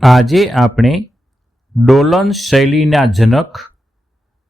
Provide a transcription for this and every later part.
આજે આપણે ડોલન શૈલીના જનક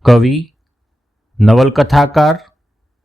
કવિ, નવલકથાકાર,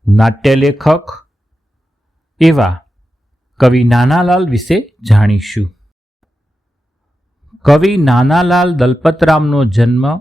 નાટ્યલેખક એવા કવિ નાનાલાલ વિશે જાણીશું. કવિ નાનાલાલ દલપતરામનો જન્મ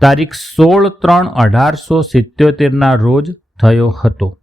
તારીખ સોળ ત્રણ અઢારસો સિત્યોતેરના રોજ થયો હતો.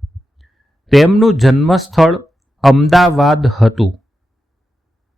તેમનું જન્મસ્થળ અમદાવાદ હતું.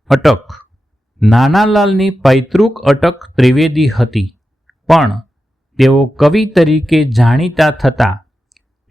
અટક નાનાલાલની પૈતૃક અટક ત્રિવેદી હતી. પણ તેઓ કવિ તરીકે જાણીતા થતા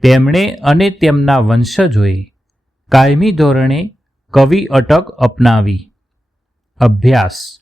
તેમણે અને તેમના વંશજોએ કાયમી ધોરણે કવિ અટક અપનાવી. અભ્યાસ.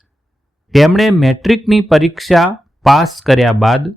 તેમણે મેટ્રિકની પરીક્ષા પાસ કર્યા બાદ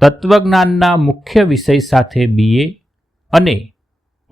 તત્વજ્ઞાનના મુખ્ય વિષય સાથે બીએ અને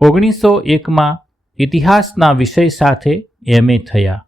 ઓગણીસો એકમાં ઇતિહાસના વિષય સાથે એમએ થયા.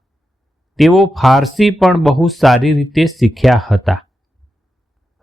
તેઓ ફારસી પણ બહુ સારી રીતે શીખ્યા હતા.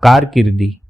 કારકિર્દી.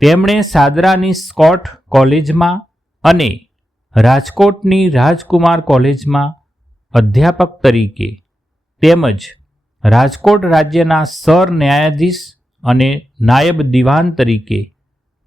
તેમણે સાદરાની સ્કોટ કોલેજમાં અને રાજકોટની રાજકુમાર કોલેજમાં અધ્યાપક તરીકે તેમજ રાજકોટ રાજ્યના સર ન્યાયાધીશ અને નાયબ દિવાન તરીકે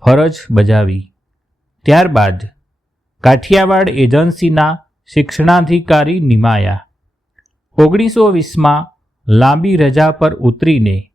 ફરજ બજાવી. ત્યારબાદ કાઠિયાવાડ એજન્સીના શિક્ષણાધિકારી નિમાયા. ઓગણીસો વીસમાં લાંબી રજા પર ઉતરીને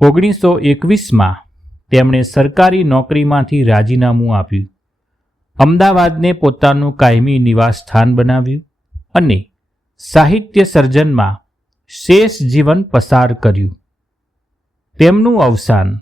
ઓગણીસો એકવીસમાં તેમણે સરકારી નોકરીમાંથી રાજીનામું આપ્યું. અમદાવાદને પોતાનું કાયમી નિવાસ સ્થાન બનાવ્યું અને સાહિત્ય સર્જનમાં શેષ જીવન પસાર કર્યું. તેમનું અવસાન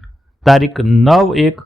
તારીખ નવ એક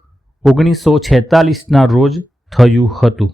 ઓગણીસો છેતાલીસના રોજ થયું હતું.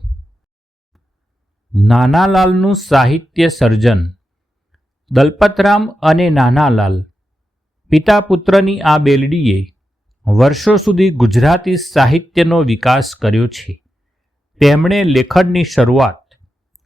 નાનાલાલનું સાહિત્ય સર્જન દલપતરામ અને નાનાલાલ પિતા પુત્રની આ બેલડીએ વર્ષો સુધી ગુજરાતી સાહિત્યનો વિકાસ કર્યો છે. તેમણે લેખનની શરૂઆત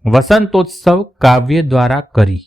વસંતોત્સવ કાવ્ય દ્વારા કરી.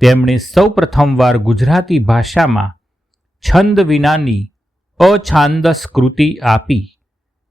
તેમણે સૌપ્રથમવાર ગુજરાતી ભાષામાં છંદ વિનાની અછાંદસ કૃતિ આપી,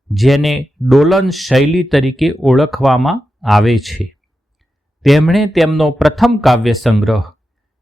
જેને ડોલન શૈલી તરીકે ઓળખવામાં આવે છે. તેમણે તેમનો પ્રથમ કાવ્ય સંગ્રહ,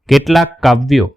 કેટલાક કાવ્યો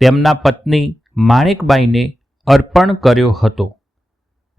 તેમના પત્ની માણેકબાઈને અર્પણ કર્યો હતો.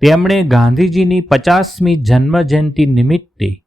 તેમણે ગાંધીજીની પચાસમી જન્મજયંતિ નિમિત્તે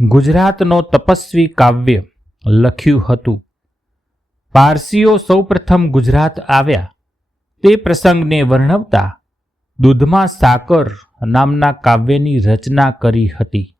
ગુજરાતનો તપસ્વી કાવ્ય લખ્યું હતું. પારસીઓ સૌપ્રથમ ગુજરાત આવ્યા. તે પ્રસંગને વર્ણવતા દૂધમાં સાકર નામના કાવ્યની રચના કરી હતી.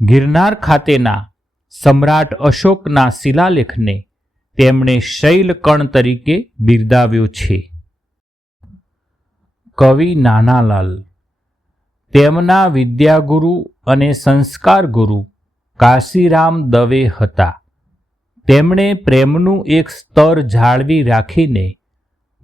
ગિરનાર ખાતેના સમ્રાટ અશોકના શિલાલેખને તેમણે શૈલકણ તરીકે બિરદાવ્યો છે. કવિ નાનાલાલ, તેમના વિદ્યાગુરુ અને સંસ્કાર ગુરુ કાશીરામ દવે હતા. તેમણે પ્રેમનું એક સ્તર જાળવી રાખીને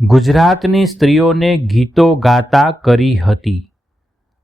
ગુજરાતની સ્ત્રીઓને ગીતો ગાતા કરી હતી.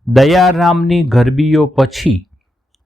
દયારામની ગરબીઓ પછી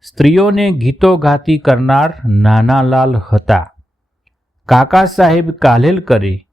સ્ત્રીઓને ગીતો ગાતી કરનાર નાનાલાલ હતા. કાકા સાહેબ કાલેલકરે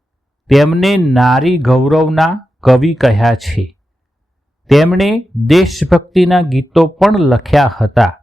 તેમને નારી ગૌરવના કવિ કહ્યા છે. તેમણે દેશભક્તિના ગીતો પણ લખ્યા હતા.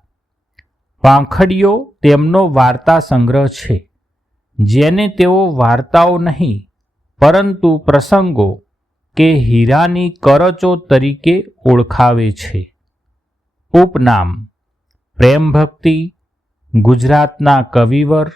પાંખડીઓ તેમનો વાર્તા સંગ્રહ છે. જેને તેઓ વાર્તાઓ નહીં, પરંતુ પ્રસંગો કે હીરાની કરચો તરીકે ઓળખાવે છે. ઉપનામ પ્રેમભક્તિ, ગુજરાતના કવિવર,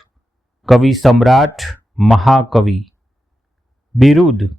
કવિ સમ્રાટ, મહાકવિ. બિરુદ,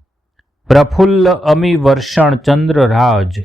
પ્રફુલ્લ અમી વર્ષણ ચંદ્રરાજ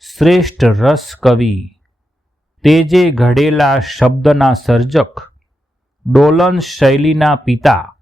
શ્રેષ્ઠ રસ કવિ. તેજે ઘડેલા શબ્દના સર્જક, ડોલન શૈલીના પિતા,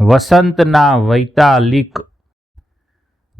વસંતના વૈતાલિક.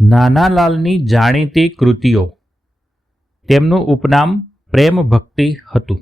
નાનાલાલની જાણીતી કૃતિઓ. તેમનું ઉપનામ પ્રેમ ભક્તિ હતું.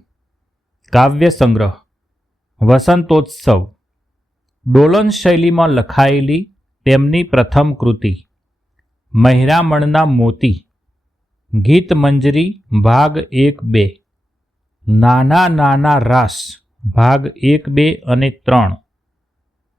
કાવ્ય સંગ્રહ, વસંતોત્સવ. ડોલન શૈલીમાં લખાયેલી તેમની પ્રથમ કૃતિ, મહિરામણના મોતી. ગીત મંજરી, ભાગ એક બે. નાના નાના રાસ, ભાગ એક બે અને ત્રણ.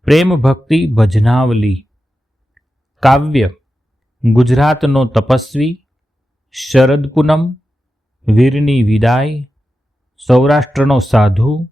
પ્રેમ ભક્તિ ભજનાવલી. કાવ્ય, ગુજરાતનો તપસ્વી, શરદ પૂનમ. વીરની વિદાય, સૌરાષ્ટ્રનો સાધુ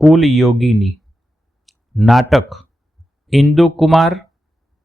કુલ યોગીની નાટક, ઇન્દુકુમાર,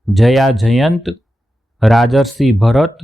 જયા જયંત, રાજર્ષિ ભરત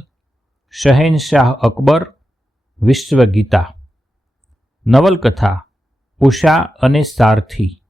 શહેનશાહ અકબર, વિશ્વગીતા. નવલકથા, ઉષા અને સારથી.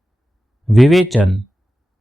વિવેચન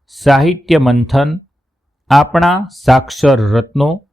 સાહિત્ય મંથન આપણા સાક્ષર રત્નો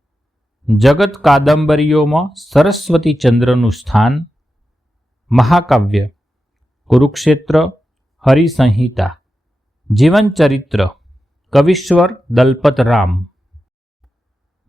જગત કાદંબરીઓમાં સરસ્વતી ચંદ્રનું સ્થાન, મહાકાવ્ય, કુરુક્ષેત્ર, હરિસંહિતા જીવનચરિત્ર કવિશ્વર દલપતરામ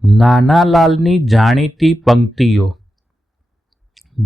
નાનાલાલની જાણીતી પંક્તિઓ.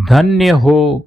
ધન્ય હો,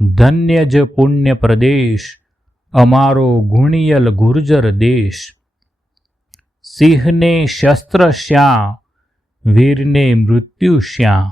ધન્ય જ પુણ્ય પ્રદેશ, અમારો ગુણિયલ ગુર્જર દેશ. સિંહને શસ્ત્ર શ્યાં વીરને મૃત્યુ શ્યાં.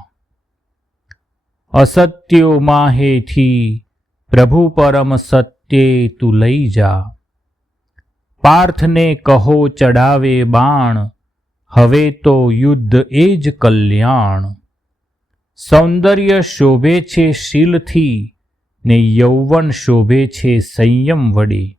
અસત્યો માહેથી પ્રભુ પરમ સત્યે તું લઈ જા. પાર્થને કહો ચડાવે બાણ, હવે તો યુદ્ધ એ જ કલ્યાણ. સૌંદર્ય શોભે છે શીલથી, ને યૌવન શોભે છે સંયમ વડે.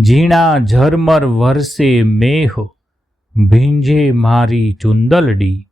ઝીણા ઝરમર વરસે મેહ ભીંજે મારી ચુંદલડી.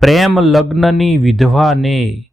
પ્રેમ લગ્નની વિધવાને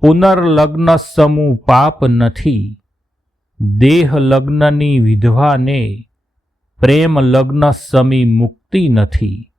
પુનર્લગ્ન સમૂહ પાપ નથી. દેહ લગ્નની વિધવાને પ્રેમ લગ્ન સમી મુક્તિ નથી.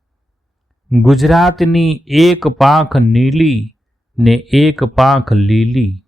ગુજરાતની એક પાંખ નીલી ને એક પાંખ લીલી.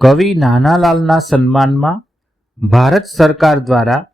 કવિ નાનાલાલના સન્માનમાં ભારત સરકાર દ્વારા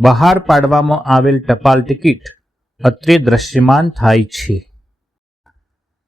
બહાર પાડવામાં આવેલ ટપાલ ટિકિટ અત્રે દ્રશ્યમાન થાય છે.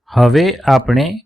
હવે આપણે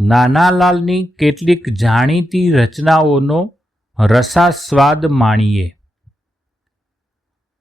નાનાલાલની કેટલીક જાણીતી રચનાઓનો રસાસ્વાદ માણીએ.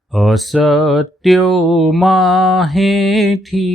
અસત્યો માહેથી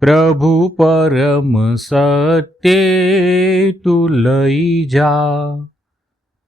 પ્રભુ પરમ સત્ય તું લઈ જા.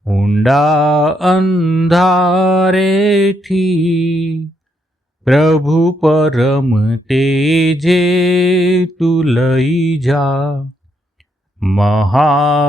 ઊંડા અંધારેથી પ્રભુ પરમ તેજે તું લઈ જા. મહામૃત્યુમાંથી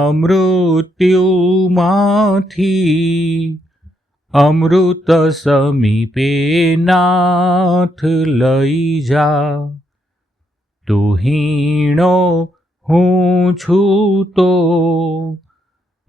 અમૃત સમીપે નાથ લઈ જા. તુહીણો હું છું તો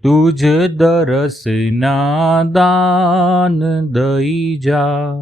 તુજ દરસના દાન દઈ જા.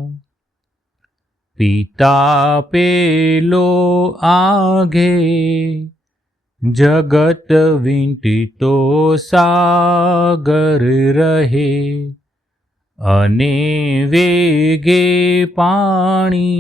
પિતા પેલો આઘે જગત વીંટીતો સાગર રહે. અને વેગે પાણી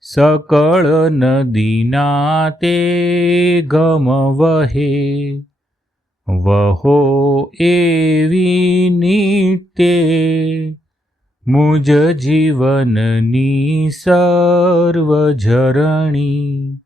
સકળ નદીના તે ગમ વહે એવી નીતે, મુજ જીવનની સર્વ ઝરણી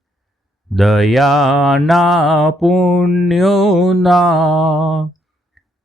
દયાના પુણ્યોના,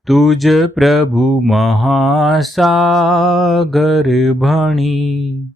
તુજ પ્રભુ મહાસાગર ભણી.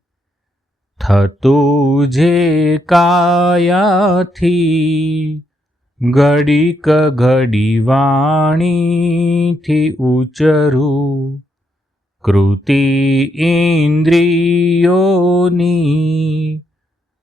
થતું જે કાયાથી ઘડીક ઘડી વાણીથી ઉચરું કૃતિ ઇન્દ્રિયોની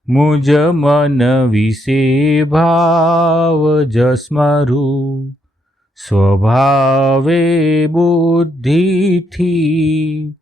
મુજ મન વિશે ભાવ જસ્મરું. સ્વભાવે બુદ્ધિથી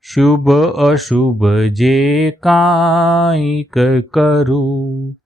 શુભ અશુભ જે કાંઈક કરું.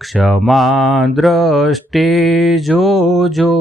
ક્ષમા દ્રષ્ટે જોજો.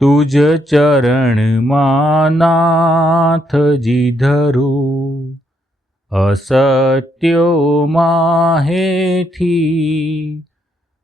તુજ ચરણમાં નાથજી ધરું. અસત્યો માહેથી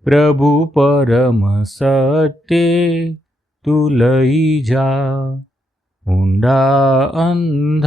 પ્રભુ પરમ સત્ય તું લઈ જા. ઊંડા અંધારેથી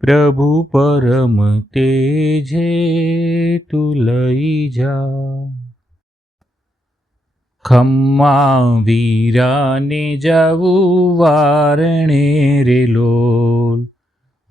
પ્રભુ પરમ તેજે તું લઈ જા. ખમ્મા વીરાને જવું વારણે રે લોલ.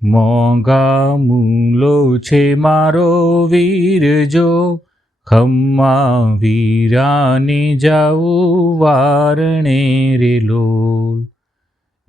મોંઘા મૂલો છે મારો વીર જો ખમ્મા વીરાને જાવું વારણે રે લોલ.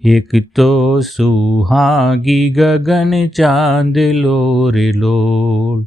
એક તો સુહાગી ગગન ચાંદલો રે લોલ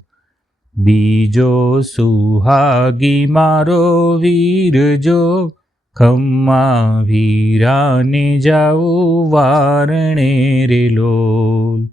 બીજો સુહાગી મારો વીર જો, ખમ્મા વીરાને જાઓ વારણે રે લોલ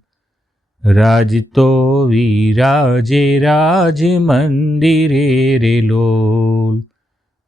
રાજ તો વિરાજે રાજ મંદિરે રે લોલ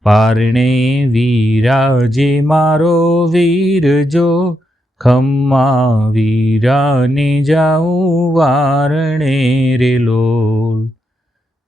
પારણે વીરાજે મારો વીર જો ખમ્મા વીરાને જાઉં વારણે રે લોલ.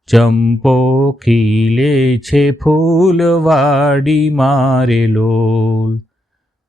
ચંપો ખીલે છે ફૂલવાડી મારે લોલ.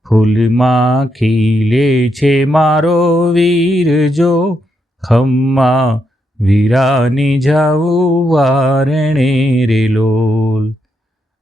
ફૂલમાં ખીલે છે મારો વીર જો. ખમ્મા વીરાને જાઉં વારણે રે લોલ.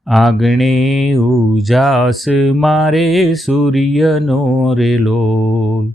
આગણે ઉજાસ મારે સૂર્યનો રેલો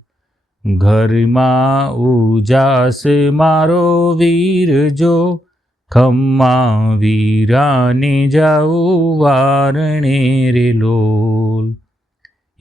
ઘરમાં ઉજાસ મારો વીર જો, ખમ્મા વીરાને જાઉં વારણે રેલો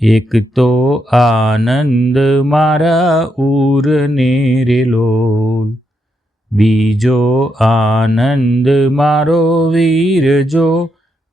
એક તો આનંદ મારા ઉરને રેલો બીજો આનંદ મારો વીર જો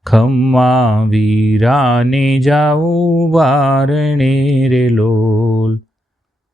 ખમ્મા વીરાને જાઉં વારણે રે લોલ.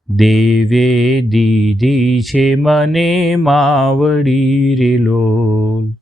દેવે દીધી છે મને માવડી રે લોલ.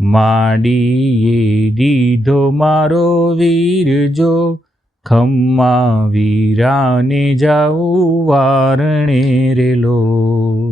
માડીએ દીધો મારો વીર જો ખમ્મા વીરાને જાઉં વારણે રે લોલ.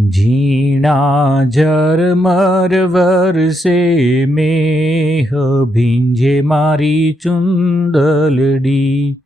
ઝીણા ઝરમર વરસે મેહ ભીંજે મારી ચુંદલડી.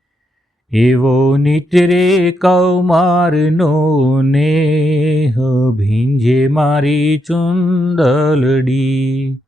એવો નિતરે કૌમારનો નેહ ભીંજે મારી ચુંદલડી.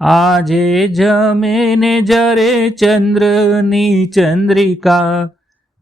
આજે જમે ને જરે ચંદ્રની ચંદ્રિકા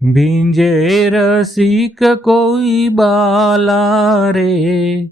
ભીંજે રસિક કોઈ બાલા રે.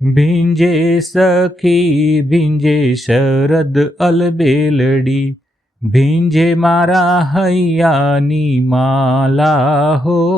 ભીંજે સખી, ભીંજે શરદ અલબેલડી. ભીંજે મારા હૈયાની માલા હો.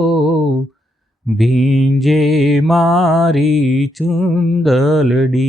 ભીંજે મારી ચુંદલડી.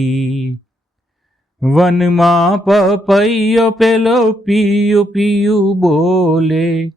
વનમાં પપૈયો પેલો પિયું પિયું બોલે.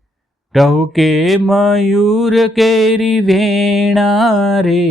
ટહુકે મયુર કેરી વેણા રે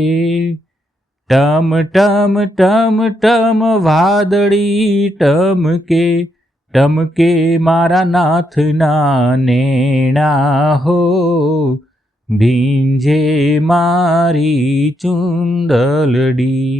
ટમ ટમ ટમ ટમ વાદળી ટમકે ટમકે મારા નાથના નેણા હો ભીંજે મારી ચુંદલડી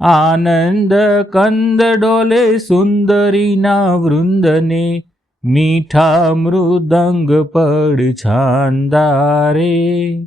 આનંદ કંદ ડોલે સુંદરીના વૃંદને મીઠા મૃદંગ પડ છાંદારે.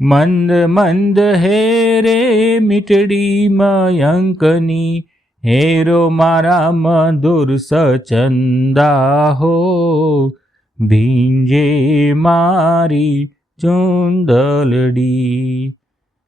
મંદ મંદ હેરે મીટડી મયંકની હેરો મારા મધુર સચંદા હો ભીંજે મારી ચુંદલડી,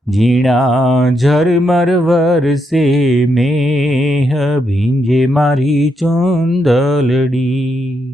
ઝીણા ઝરમર વરસે મેહ. ભીંજે મારી ચુંદલડી.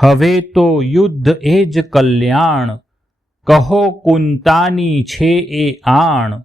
હવે તો યુદ્ધ એ જ કલ્યાણ. કહો કુંતાની છે એ આણ.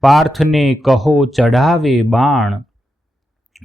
પાર્થને કહો ચઢાવે બાણ.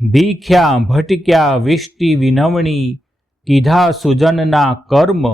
ભીખ્યા ભટક્યા વિષ્ટિ વિનવણી, કીધા સુજનના કર્મ.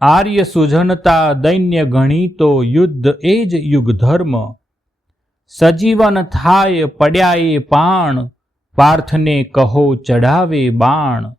આર્ય સુજનતા દૈન્ય ગણીતો યુદ્ધ એ જ યુગધર્મ. સજીવન થાય પડ્યાએ પાણ. પાર્થને કહો ચઢાવે બાણ.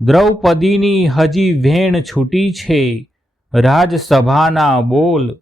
દ્રૌપદીની હજી વેણ છૂટી છે. રાજસભાના બોલ,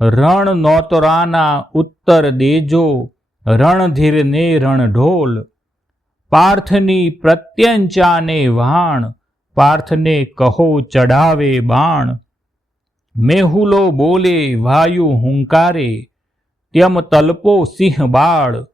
રણ નોતરાના ઉત્તર દેજો રણધીરને રણઢોલ. પાર્થની પ્રત્યંચાને વાણ, પાર્થને કહો ચઢાવે બાણ. મેહુલો બોલે, વાયુ હુંકારે, ત્યમ તલ્પો સિંહ બાળ.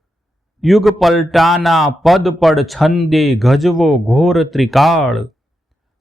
યુગ પલટાના પદ પડ છંદે ગજવો ઘોર ત્રિકાળ.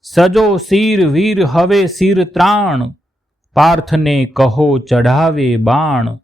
સજો શીર વીર હવે શીર ત્રાણ. પાર્થને કહો ચઢાવે બાણ.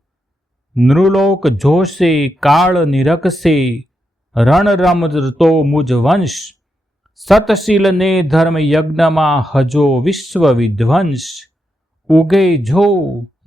નૃલોક જોશે કાળ નિરખશે. રણ રમતો મુજ વંશ. સતશીલને ધર્મ યજ્ઞમાં હજો વિશ્વ વિધ્વંસ. ઉગે જો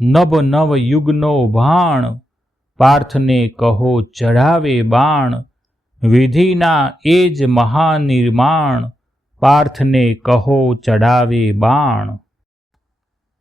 નવ નવ યુગનો ભાણ. પાર્થને કહો, ચઢાવે બાણ, વિધિના એ જ મહાનિર્માણ. પાર્થને કહો, ચઢાવે બાણ.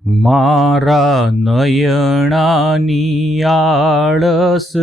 મારા નયણાની આળસ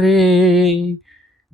રે,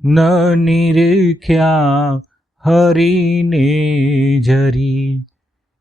ન નિરખ્યા હરીને જરી.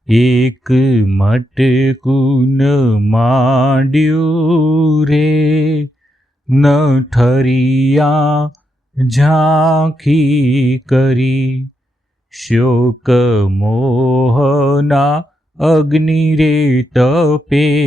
એક મટકુન માંડ્યું રે ન ઠરિયા, ઝાંખી કરી. શોક મોહના અગ્નિ રે તપે.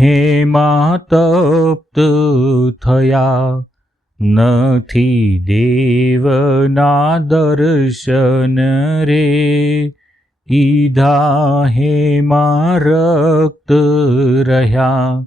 હેમા તપ્ત થયા નથી દેવના દર્શન રે. કીધા હેમા રક્ત રહ્યા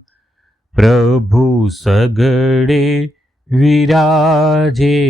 પ્રભુ સગડે વિરાજે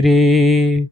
રે.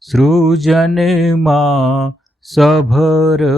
સૃજનમાં સભર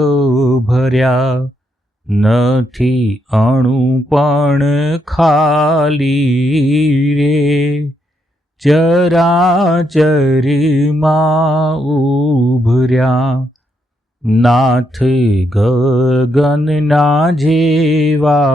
ભર્યા નથી અણુ પણ ખાલી રે. ચરાચરીમાં ઉભર્યા નાથ ગગનના જેવા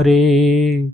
રે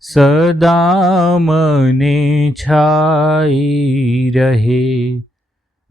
સદા મને છાઈ રહે.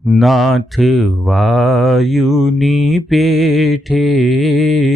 નાથ વાયુની પેઠે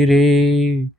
રે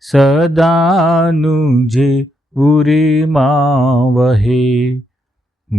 સદાનું જે ઉરીમાં વહે.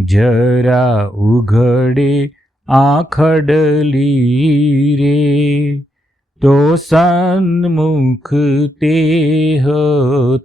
જરા ઉઘડે આખડલી રે તો સન્મુખ તે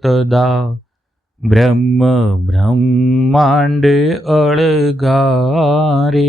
તદા બ્રહ્મ બ્રહ્માંડ અળગારે.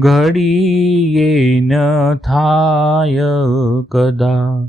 ઘડીએ ન થાય કદા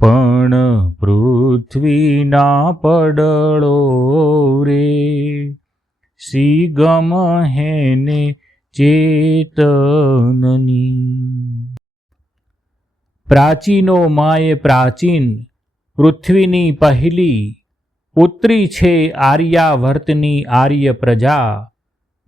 પણ પૃથ્વીના પડળો રે. શ્રી ગમ હેને ચેતનની. પ્રાચીનો માએ પ્રાચીન, પૃથ્વીની પહેલી, પુત્રી છે આર્યાવર્તની આર્ય પ્રજા,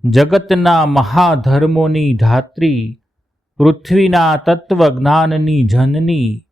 જગતના મહાધર્મોની ધાત્રી, પૃથ્વીના તત્વજ્ઞાનની જનની,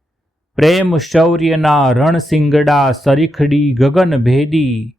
પ્રેમ શૌર્યના રણસિંગડા સરીખડી ગગનભેદી,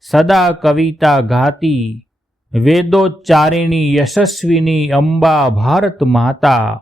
સદા કવિતા ગાતી વેદોચ્ચારિણી યશસ્વીની અંબા ભારત માતા,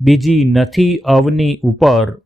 બીજી નથી અવની ઉપર,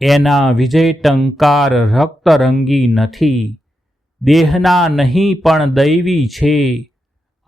એના વિજય ટંકાર રક્તરંગી નથી, દેહના નહીં પણ દૈવી છે,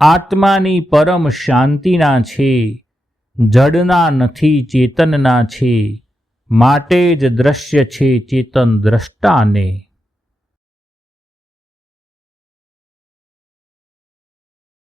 આત્માની પરમ શાંતિના છે, જડના નથી ચેતનના છે, માટે જ દ્રશ્ય છે ચેતન દ્રષ્ટાને.